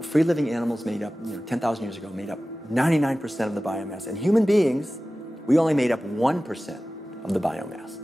free living animals made up, you know, 10,000 years ago, made up 99% of the biomass. And human beings, we only made up 1% of the biomass.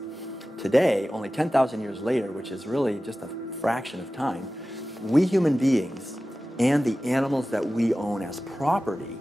Today, only 10,000 years later, which is really just a fraction of time, we human beings and the animals that we own as property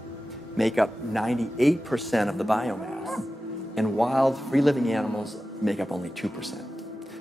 make up 98% of the biomass, and wild free living animals make up only 2%.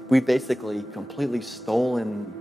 We've basically completely stolen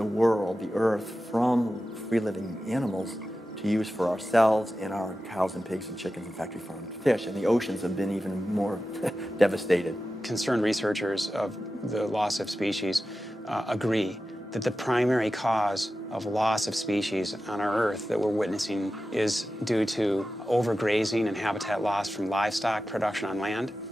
the world, the earth, from free living animals to use for ourselves and our cows and pigs and chickens and factory farmed fish. And the oceans have been even more devastated. Concerned researchers of the loss of species uh, agree that the primary cause of loss of species on our Earth that we're witnessing is due to overgrazing and habitat loss from livestock production on land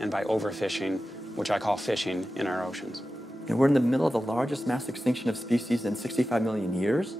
and by overfishing, which I call fishing, in our oceans. And we're in the middle of the largest mass extinction of species in 65 million years.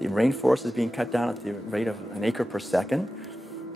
The rainforest is being cut down at the rate of an acre per second.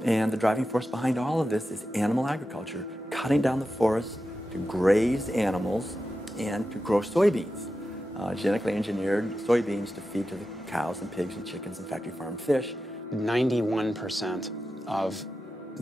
And the driving force behind all of this is animal agriculture, cutting down the forest to graze animals and to grow soybeans uh, genetically engineered soybeans to feed to the cows and pigs and chickens and factory farmed fish. 91% of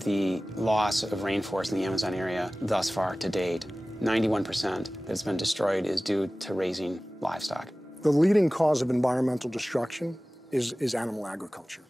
the loss of rainforest in the Amazon area thus far to date, 91% that's been destroyed is due to raising livestock. The leading cause of environmental destruction is, is animal agriculture.